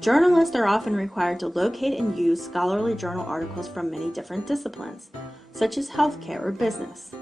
Journalists are often required to locate and use scholarly journal articles from many different disciplines, such as healthcare or business.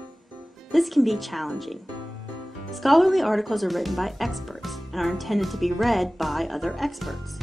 This can be challenging. Scholarly articles are written by experts and are intended to be read by other experts.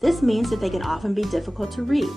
This means that they can often be difficult to read.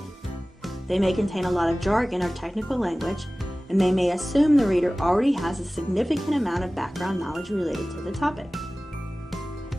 They may contain a lot of jargon or technical language, and they may assume the reader already has a significant amount of background knowledge related to the topic.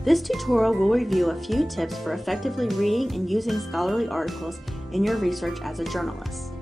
This tutorial will review a few tips for effectively reading and using scholarly articles in your research as a journalist.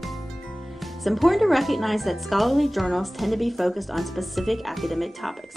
It's important to recognize that scholarly journals tend to be focused on specific academic topics,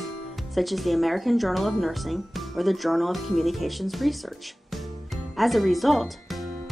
such as the American Journal of Nursing or the Journal of Communications Research. As a result,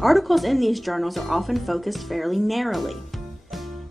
articles in these journals are often focused fairly narrowly.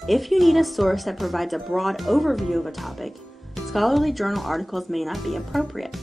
If you need a source that provides a broad overview of a topic, scholarly journal articles may not be appropriate.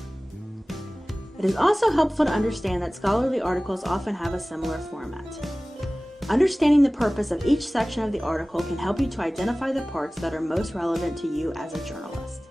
It is also helpful to understand that scholarly articles often have a similar format. Understanding the purpose of each section of the article can help you to identify the parts that are most relevant to you as a journalist.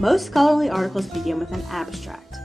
Most scholarly articles begin with an abstract.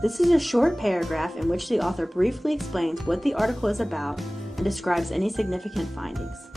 This is a short paragraph in which the author briefly explains what the article is about and describes any significant findings.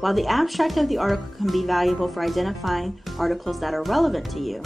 While the abstract of the article can be valuable for identifying articles that are relevant to you,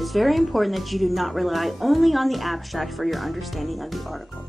it's very important that you do not rely only on the abstract for your understanding of the article.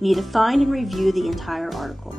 You need to find and review the entire article.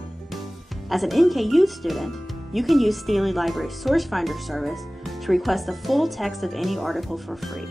As an NKU student, you can use Steely Library Source Finder service to request the full text of any article for free.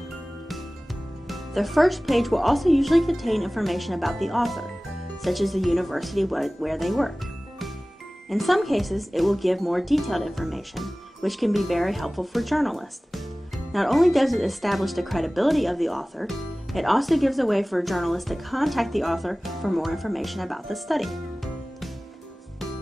The first page will also usually contain information about the author, such as the university where they work. In some cases, it will give more detailed information, which can be very helpful for journalists. Not only does it establish the credibility of the author, it also gives a way for a journalist to contact the author for more information about the study.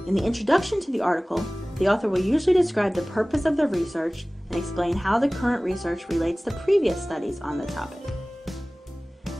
In the introduction to the article, the author will usually describe the purpose of the research and explain how the current research relates to previous studies on the topic.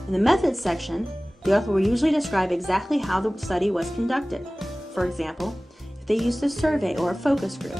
In the methods section, the author will usually describe exactly how the study was conducted. For example, if they used a survey or a focus group.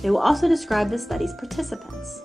They will also describe the study's participants.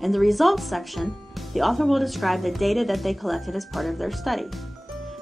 In the results section, the author will describe the data that they collected as part of their study.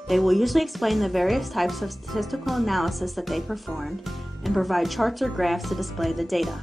They will usually explain the various types of statistical analysis that they performed and provide charts or graphs to display the data.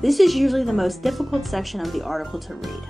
This is usually the most difficult section of the article to read.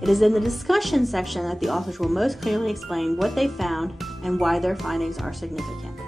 It is in the discussion section that the authors will most clearly explain what they found and why their findings are significant.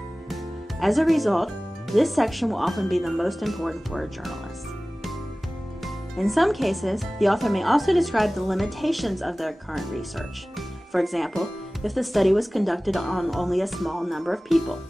As a result, this section will often be the most important for a journalist. In some cases, the author may also describe the limitations of their current research. For example, if the study was conducted on only a small number of people.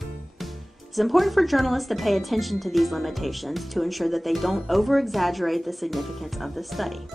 It's important for journalists to pay attention to these limitations to ensure that they don't over-exaggerate the significance of the study.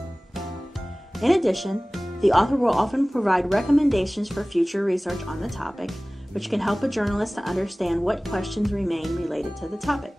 In addition, the author will often provide recommendations for future research on the topic, which can help a journalist to understand what questions remain related to the topic.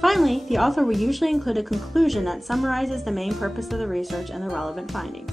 Finally, the author will usually include a conclusion that summarizes the main purpose of the research and the relevant findings.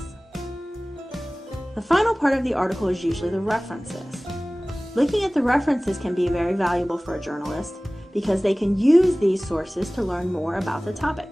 The final part of the article is usually the references. Looking at the references can be very valuable for a journalist because they can use these sources to learn more about the topic.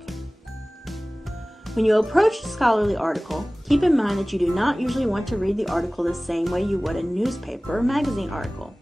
When you approach a scholarly article, keep in mind that you do not usually want to read the article the same way you would a newspaper or magazine article,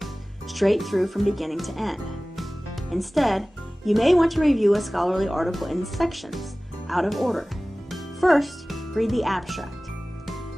straight through from beginning to end. Instead, you may want to review a scholarly article in sections, out of order. First, read the abstract.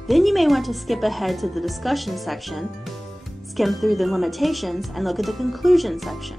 Then you may want to skip ahead to the discussion section, skim through the limitations, and look at the conclusion section.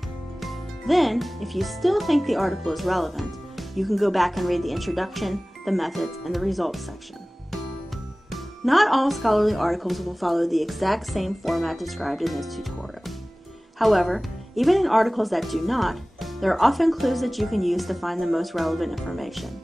Then, if you still think the article is relevant, you can go back and read the introduction, the methods, and the results section. Not all scholarly articles will follow the exact same format described in this tutorial. However, even in articles that do not, there are often clues that you can use to find the most relevant information.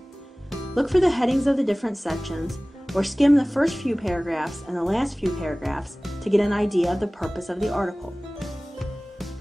Look for the headings of the different sections, or skim the first few paragraphs and the last few paragraphs to get an idea of the purpose of the article.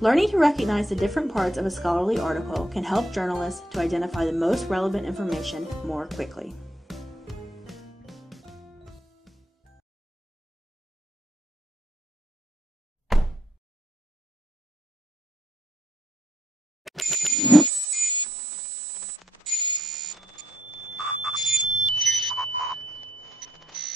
Learning to recognize the different parts of a scholarly article can help journalists to identify the most relevant information more quickly.